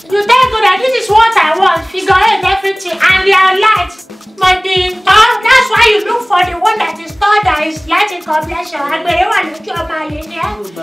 You tell God that this is what I want. Figure out everything and they are light. My dear, thought, that's why you look for the one that is thought that is like a complexion. Àgbèrè wà want to kill my ẹ́.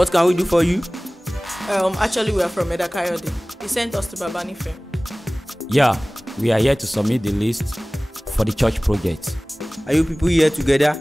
What can we do for you? Um, actually, we are from Edakayode. He sent us to Babanife. Yeah, we are here to submit the list for the church project. Are you people here together?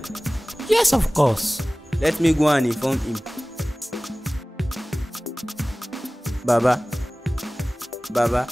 Yes, of course. Let me go and inform him. Baba. Baba.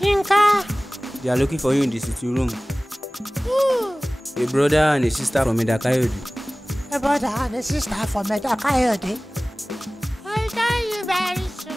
Yinka. They are looking for you in the sitting room. Mm. A brother and a sister from Edakayode about her and sister from Edakayode. I'll tell you very soon.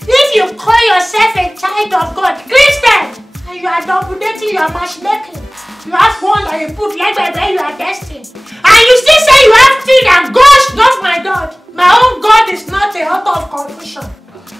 If you call yourself a child of God, Christian. And you are double your matchmaking. You have one that you put like where you are destined. And you still say you have tea and gosh, not my God. My own God is not a author of confusion.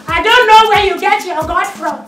I don't know where you get your God from.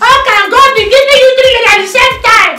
How can God be giving you three at the same time?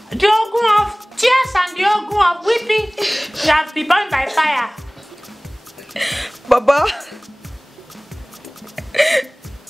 the ogun of tears and the ogun of weeping shall be burned by fire. baba.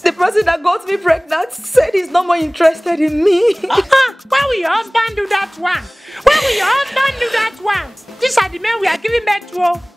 The person that got me pregnant said he's not more interested in me. Why will your husband do that one? Why will your husband do that one? These are the men we are giving birth to.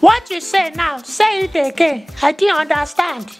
what you say now, say it again. I didn't understand.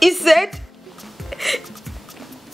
He said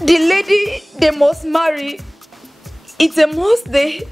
The lady they must marry, it's a must they,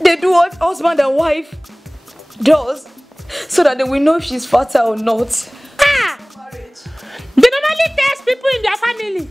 they do what husband and wife does so that they will know if she's fatter or not. Ah! They normally test people in their family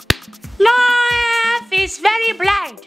Love is very blind.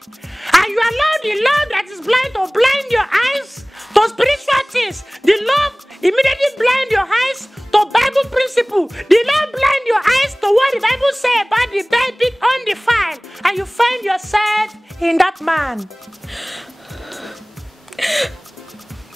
And you allow the love that is blind to blind your eyes to spiritual things. The love immediately blind your eyes to Bible principle. Do not blind your eyes to what the Bible says about the bed being undefined, and you find yourself in that man.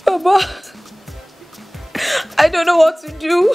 Baba, I don't know what to do.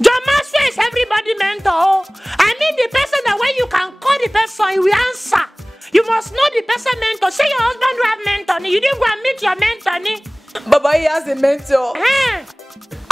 John Maxwell is everybody mentor. I mean the person that when you can call the person, he will answer. You must know the person mentor. Say your husband will have mentor. You didn't go and meet your mentor. Baba, he has a mentor. Hey. Eh?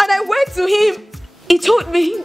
And I went to him. He told me,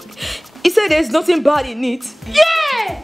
he said there's nothing bad in it. Yeah!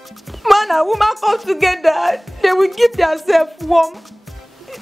man and woman come together, they will give themselves warm,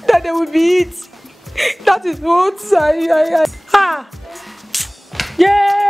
that they will be it. That is what I, I, I. Ah,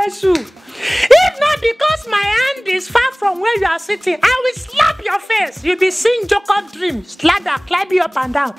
Jesus. If not because my hand is far from where you are sitting, I will slap your face. You'll be seeing Jacob dream, slather, climbing you up and down.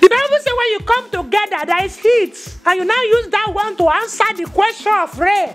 The Bible says when you come together, there is heat. And you now use that one to answer the question of rain.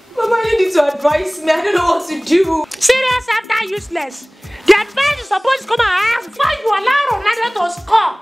Mama, you need to advise me. I don't know what to do. Serious after useless. The advice is supposed to come and ask why you allow Ronaldo to score.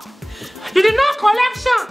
You did not collection.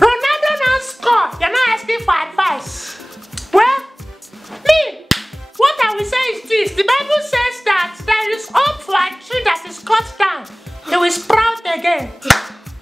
Ronaldo now score. You're not asking for advice. Well, me, what I will say is this. The Bible says that there is hope for a tree that is cut down. It will sprout again.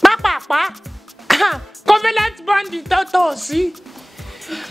Papa, ah, papa. Covenant bond is total, see?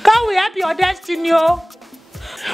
Can we help your destiny, oh.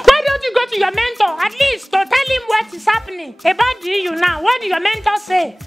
Why don't you go to your mentor at least to tell him what is happening about you now? What did your mentor say?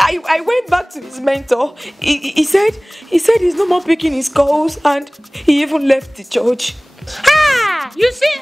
I, I went back to his mentor. He, he said he said he's no more picking his calls and he even left the church. Ah, you see,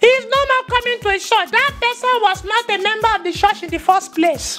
he's no more coming to a church. That person was not a member of the church in the first place.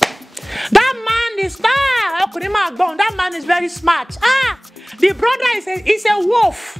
That man is ah, that man is very smart. Ah, the brother is a, is a wolf.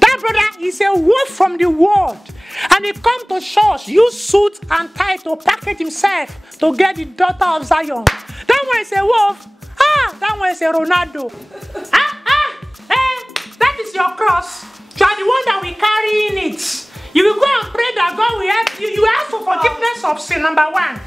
That brother is a wolf from the world. And he come to church, use suit and tie to package himself to get the daughter of Zion. That one is a wolf. Ah, that one is a Ronaldo. Ah, ah, eh, that is your cross. You are the one that we carry in it. You will go and pray that God will help you. You ask for forgiveness of sin, number one.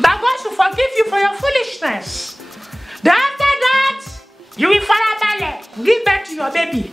That God should forgive you for your foolishness. Then after that, you will fall back, give back to your baby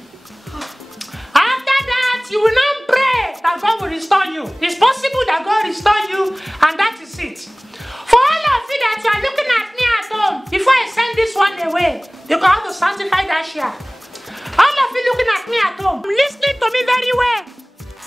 that you will not pray that God will restore you. It's possible that God restore you, and that is it. For all of you that you are looking at me at home, before I send this one away, you can have to sanctify that share. All of you looking at me at home, listening to me very well,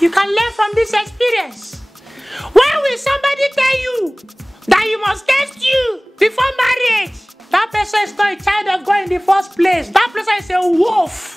you can learn from this experience. When will somebody tell you that you must test you before marriage? That person is not a child of God in the first place. That person is a wolf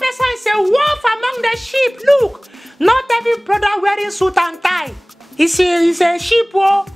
person is a wolf among the sheep. Look, not every brother wearing suit and tie. He's a, he's a sheep, oh.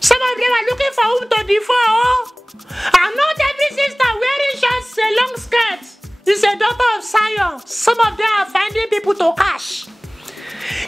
Some of them are looking for whom to defer, oh. And not every sister wearing just a long skirt. It's a daughter of Zion. Some of them are finding people to cash.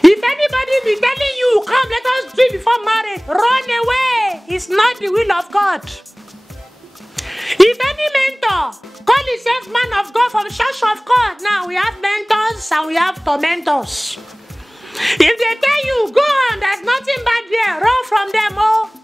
If anybody be telling you, come, let us do it before marriage, run away. It's not the will of God. If any mentor God is just man of God from Church of God. Now we have mentors and we have tormentors. If they tell you go on, there's nothing bad there. Run from them, oh.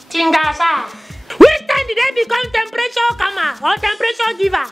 Tingasa. Which time did they become temperature comer or temperature giver?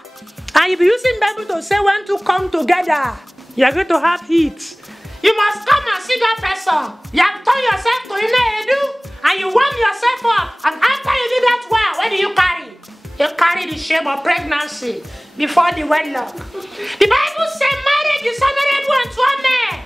And you be using Bible to say when to come together. You are going to have heat. You must come and see that person. You have turned yourself to edu, and you warm yourself up. And after you do that, well, where do you carry? You carry the shame of pregnancy before the wedlock. The Bible says marriage is honorable unto a man,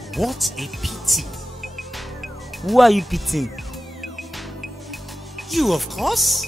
What a Who are you pitting? You, of course.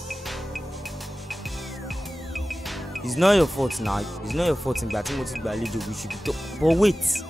It's not your fault now. It's not your fault nígbà tí mo we should be talk. But wait,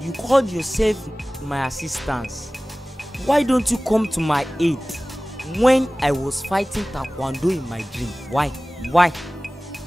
you called yourself my assistant. Why don't you come to my aid when I was fighting taekwondo in my dream? Why? Why?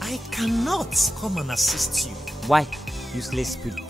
I cannot come and assist you. Why, useless spirit?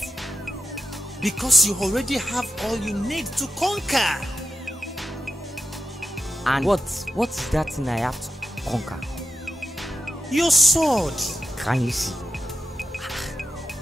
Because you already have all you need to conquer. And what what is that thing I have to conquer? Your sword. Can you see? Ah,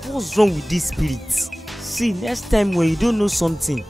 what's wrong with these spirits? See, next time when you don't know something,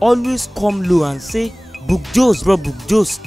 always come low and say, Book Joes, bro, Book Joes.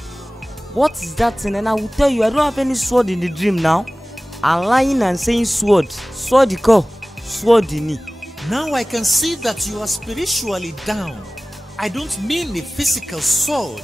What is that thing? And I will tell you, I don't have any sword in the dream now. I'm lying and saying sword. Sword call. Sword ni. Now I can see that you are spiritually down. I don't mean a physical sword.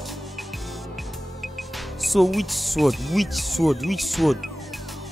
So which sword? Which sword? Which sword?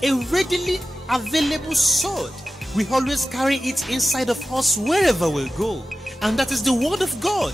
A readily available sword. We always carry it inside of us wherever we go. And that is the word of God,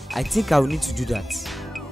I think I will need to do that.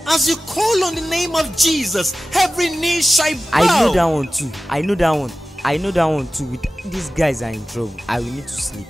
As you call on the name of Jesus, every knee shall bow. I know that one too. I know that one. I know that one too. With these guys are in trouble. I will need to sleep.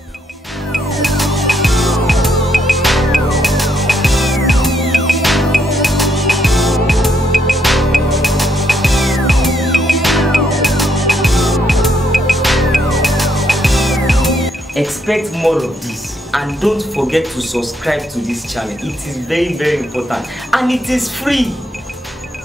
expect more of this and don't forget to subscribe to this channel it is very very important and it is free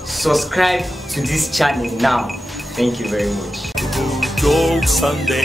subscribe to this channel now thank you very much bulldogs and the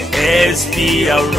SBRIT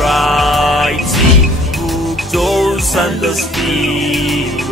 bulldogs and the spirit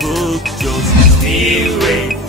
bulldogs spirit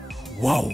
wow.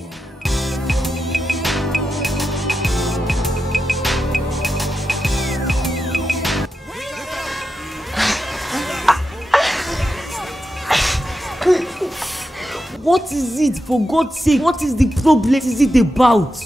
what is it for God's sake? What is the problem? What is it about?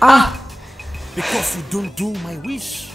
Ah! Because you don't do my wish.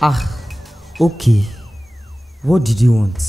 Ah, okay. What did you want?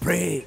Pray,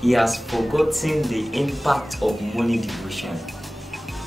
he has forgotten the impact of morning devotion.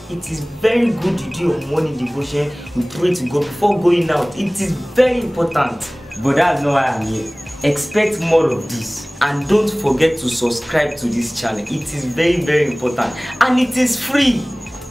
It is very good to do your morning devotion. You pray to God before going out. It is very important. But that's not why I'm here. Expect more of this. And don't forget to subscribe to this channel. It is very, very important. And it is free.